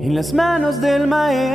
en las manos del Maestro.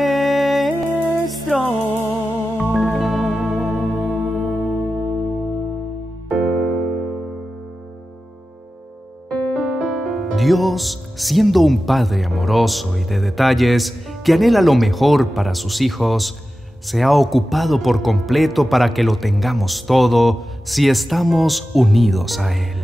Dios, siendo un Padre amoroso y de detalles que anhela lo mejor para sus hijos, se ha ocupado por completo para que lo tengamos todo si estamos unidos a Él.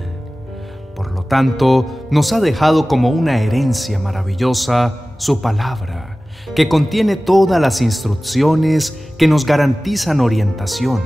Por lo tanto, nos ha dejado como una herencia maravillosa su palabra, que contiene todas las instrucciones que nos garantizan orientación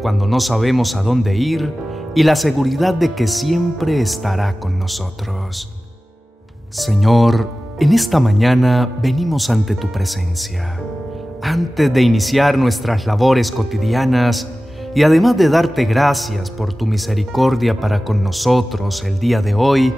cuando no sabemos a dónde ir y la seguridad de que siempre estará con nosotros. Señor, en esta mañana venimos ante tu presencia. Antes de iniciar nuestras labores cotidianas y además de darte gracias por tu misericordia para con nosotros el día de hoy,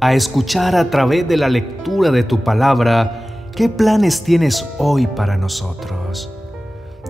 a escuchar a través de la lectura de tu palabra qué planes tienes hoy para nosotros.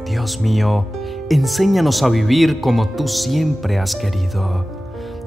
Dios mío, enséñanos a vivir como tú siempre has querido.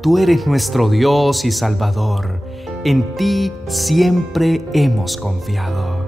Tú eres nuestro Dios y Salvador en ti siempre hemos confiado.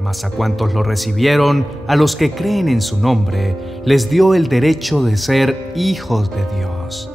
Mas a cuantos lo recibieron, a los que creen en su nombre, les dio el derecho de ser hijos de Dios.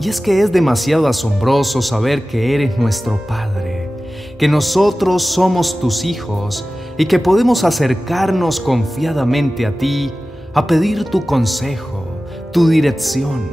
Y es que es demasiado asombroso saber que eres nuestro Padre, que nosotros somos tus hijos y que podemos acercarnos confiadamente a ti a pedir tu consejo, tu dirección,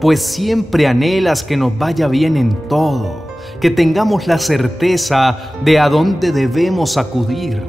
pues siempre anhelas que nos vaya bien en todo que tengamos la certeza de a dónde debemos acudir,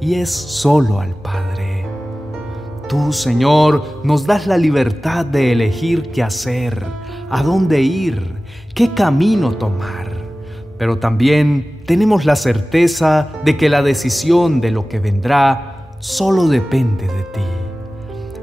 y es solo al Padre. Tú, Señor, nos das la libertad de elegir qué hacer, a dónde ir, qué camino tomar, pero también tenemos la certeza de que la decisión de lo que vendrá solo depende de ti.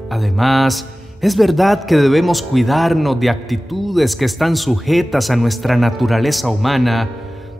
Además, es verdad que debemos cuidarnos de actitudes que están sujetas a nuestra naturaleza humana,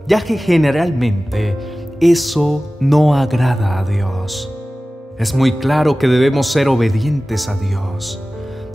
ya que generalmente eso no agrada a Dios. Es muy claro que debemos ser obedientes a Dios.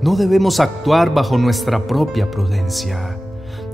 No debemos actuar bajo nuestra propia prudencia.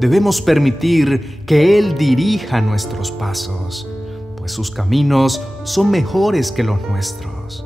Debemos permitir que Él dirija nuestros pasos, pues sus caminos son mejores que los nuestros.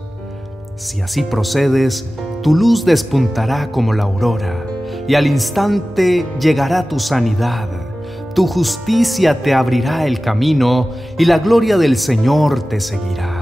Si así procedes, tu luz despuntará como la aurora, y al instante llegará tu sanidad. Tu justicia te abrirá el camino, y la gloria del Señor te seguirá.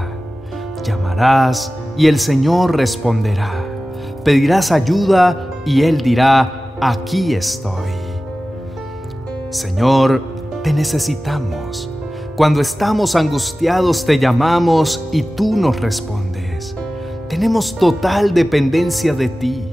Y el Señor responderá. Pedirás ayuda, y Él dirá, aquí estoy. Señor, te necesitamos. Cuando estamos angustiados te llamamos y tú nos respondes. Tenemos total dependencia de ti.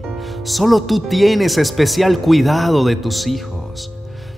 Solo tú tienes especial cuidado de tus hijos.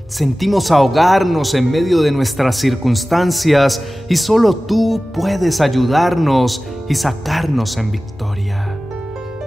Sentimos ahogarnos en medio de nuestras circunstancias y solo tú puedes ayudarnos y sacarnos en victoria.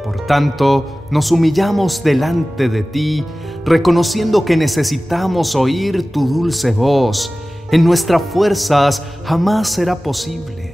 Por tanto, nos humillamos delante de ti, reconociendo que necesitamos oír tu dulce voz. En nuestras fuerzas jamás será posible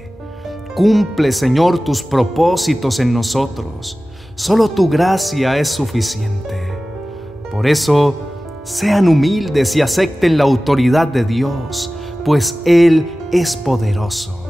Cumple, Señor, tus propósitos en nosotros. Solo tu gracia es suficiente. Por eso, sean humildes y acepten la autoridad de Dios, pues Él es poderoso.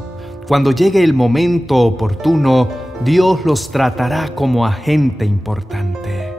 Cuando llegue el momento oportuno, Dios los tratará como a gente importante.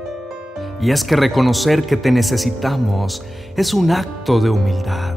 Y es que reconocer que te necesitamos es un acto de humildad.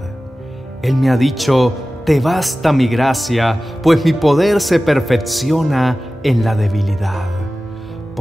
Él me ha dicho, te basta mi gracia, pues mi poder se perfecciona en la debilidad.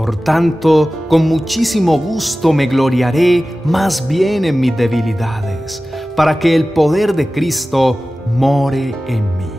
Por tanto, con muchísimo gusto me gloriaré más bien en mis debilidades, para que el poder de Cristo more en mí.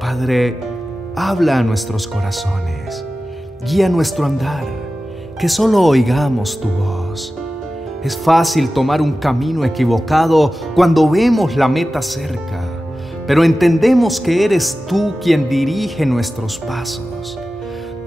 Padre, habla a nuestros corazones, guía nuestro andar, que solo oigamos tu voz. Es fácil tomar un camino equivocado cuando vemos la meta cerca pero entendemos que eres tú quien dirige nuestros pasos.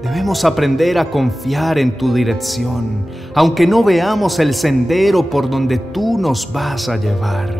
Debemos aprender a confiar en tu dirección, aunque no veamos el sendero por donde tú nos vas a llevar.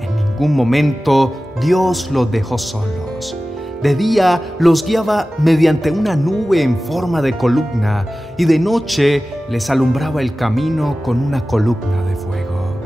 En ningún momento Dios los dejó solos. De día los guiaba mediante una nube en forma de columna y de noche les alumbraba el camino con una columna de fuego.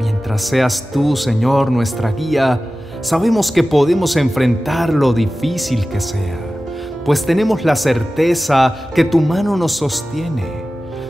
Mientras seas tú, Señor, nuestra guía, sabemos que podemos enfrentar lo difícil que sea, pues tenemos la certeza que tu mano nos sostiene.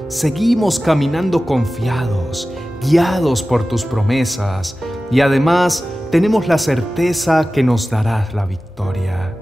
Seguimos caminando confiados, guiados por tus promesas, y además tenemos la certeza que nos darás la victoria.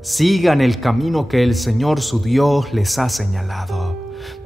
Sigan el camino que el Señor su Dios les ha señalado,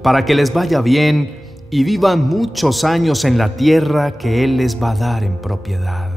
para que les vaya bien y vivan muchos años en la tierra que Él les va a dar en propiedad.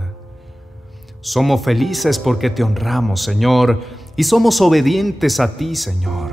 Somos felices porque te honramos, Señor, y somos obedientes a ti, Señor.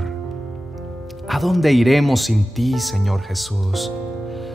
¿A dónde iremos sin ti, Señor Jesús?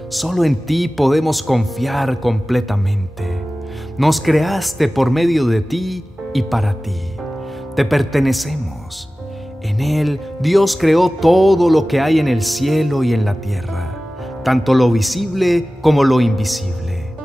Solo en ti podemos confiar completamente. Nos creaste por medio de ti y para ti. Te pertenecemos. En Él Dios creó todo lo que hay en el cielo y en la tierra tanto lo visible como lo invisible,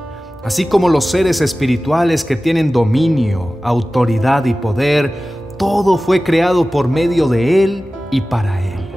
así como los seres espirituales que tienen dominio, autoridad y poder, todo fue creado por medio de Él y para Él.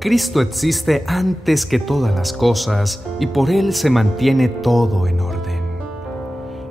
Cristo existe antes que todas las cosas y por Él se mantiene todo en orden.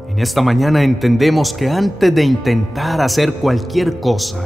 En esta mañana entendemos que antes de intentar hacer cualquier cosa,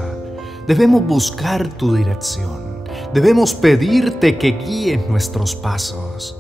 debemos buscar tu dirección debemos pedirte que guíes nuestros pasos.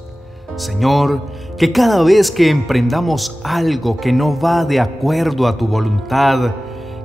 Señor, que cada vez que emprendamos algo que no va de acuerdo a tu voluntad,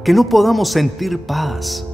que no podamos sentir paz,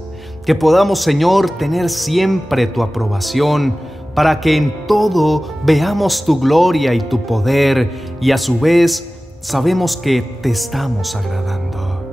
que podamos, Señor, tener siempre tu aprobación, para que en todo veamos tu gloria y tu poder y a su vez sabemos que te estamos agradando.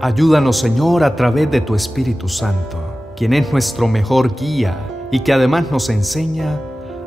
Ayúdanos, Señor, a través de tu Espíritu Santo quien es nuestro mejor guía y que además nos enseña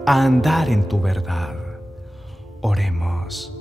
a andar en tu verdad. Oremos.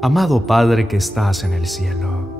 Amado Padre que estás en el cielo,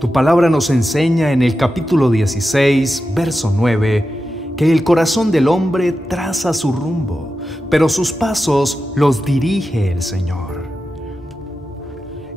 tu palabra nos enseña en el capítulo 16, verso 9, que el corazón del hombre traza su rumbo, pero sus pasos los dirige el Señor.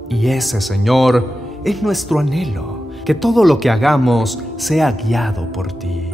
Y ese Señor es nuestro anhelo, que todo lo que hagamos sea guiado por ti.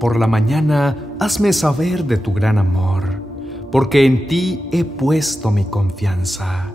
Por la mañana hazme saber de tu gran amor, porque en ti he puesto mi confianza.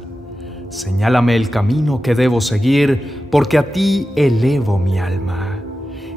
Señálame el camino que debo seguir, porque a ti elevo mi alma.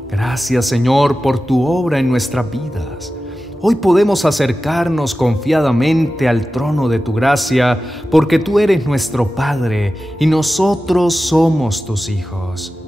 Gracias Señor por tu obra en nuestras vidas. Hoy podemos acercarnos confiadamente al trono de tu gracia, porque tú eres nuestro Padre y nosotros somos tus hijos.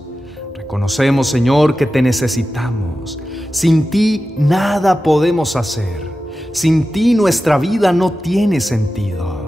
Reconocemos, Señor, que te necesitamos. Sin ti nada podemos hacer. Sin ti nuestra vida no tiene sentido.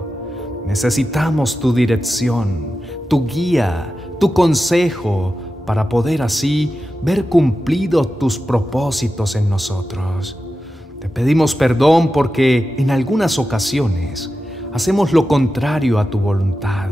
Necesitamos tu dirección, tu guía, tu consejo para poder así ver cumplidos tus propósitos en nosotros. Te pedimos perdón porque en algunas ocasiones hacemos lo contrario a tu voluntad.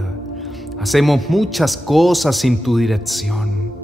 Hacemos muchas cosas sin tu dirección.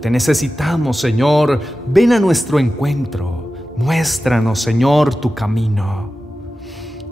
Te necesitamos, Señor. Ven a nuestro encuentro. Muéstranos, Señor, tu camino.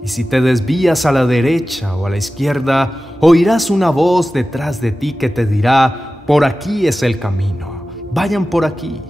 Y si te desvías a la derecha o a la izquierda, oirás una voz detrás de ti que te dirá, por aquí es el camino, vayan por aquí.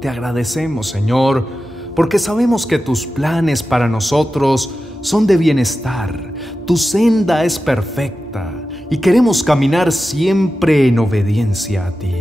Te agradecemos, Señor, porque sabemos que tus planes para nosotros son de bienestar, tu senda es perfecta y queremos caminar siempre en obediencia a ti.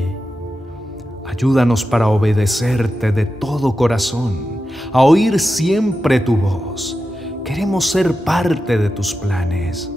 Ayúdanos para obedecerte de todo corazón, a oír siempre tu voz. Queremos ser parte de tus planes.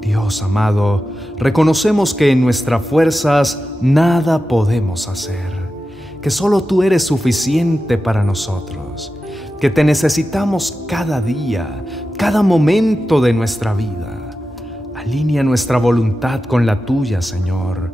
Dios amado, reconocemos que en nuestras fuerzas nada podemos hacer, que solo tú eres suficiente para nosotros, que te necesitamos cada día, cada momento de nuestra vida. Alinea nuestra voluntad con la tuya, Señor.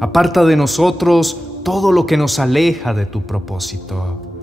Aparta de nosotros todo lo que nos aleja de tu propósito.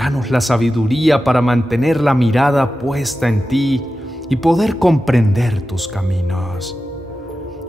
Danos la sabiduría para mantener la mirada puesta en ti y poder comprender tus caminos.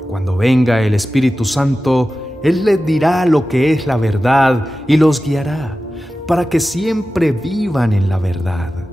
Cuando venga el Espíritu Santo, Él les dirá lo que es la verdad y los guiará para que siempre vivan en la verdad.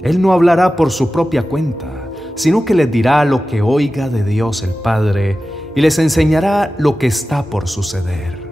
Él no hablará por su propia cuenta, sino que les dirá lo que oiga de Dios el Padre y les enseñará lo que está por suceder.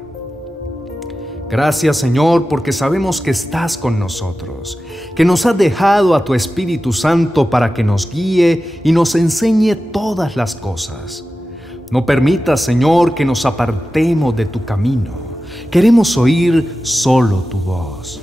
Gracias Señor porque sabemos que estás con nosotros, que nos has dejado a tu Espíritu Santo para que nos guíe y nos enseñe todas las cosas. No permitas, Señor, que nos apartemos de tu camino. Queremos oír solo tu voz.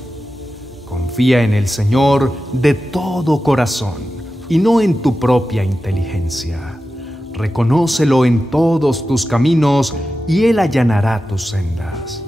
Confía en el Señor de todo corazón y no en tu propia inteligencia. Reconócelo en todos tus caminos y Él allanará tus sendas.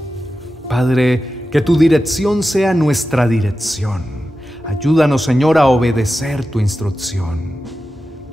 Padre, que tu dirección sea nuestra dirección. Ayúdanos, Señor, a obedecer tu instrucción.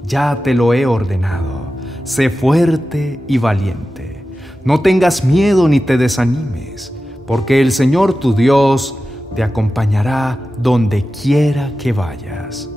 Ya te lo he ordenado sé fuerte y valiente. No tengas miedo ni te desanimes, porque el Señor tu Dios te acompañará donde quiera que vayas.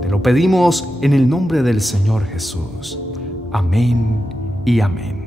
Te lo pedimos en el nombre del Señor Jesús. Amén y amén.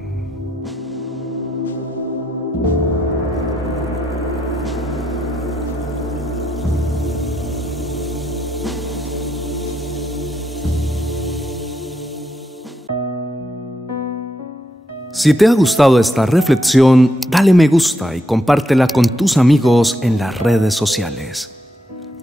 Si te ha gustado esta reflexión, dale me gusta y compártela con tus amigos en las redes sociales.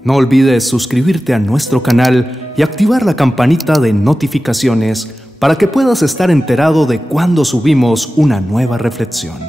No olvides suscribirte a nuestro canal y activar la campanita de notificaciones para que puedas estar enterado de cuando subimos una nueva reflexión.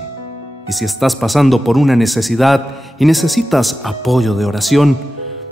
Y si estás pasando por una necesidad y necesitas apoyo de oración,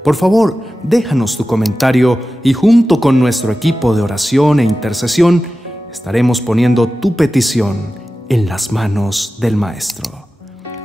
por favor, déjanos tu comentario y junto con nuestro equipo de oración e intercesión, estaremos poniendo tu petición en las manos del Maestro.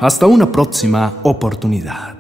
Hasta una próxima oportunidad.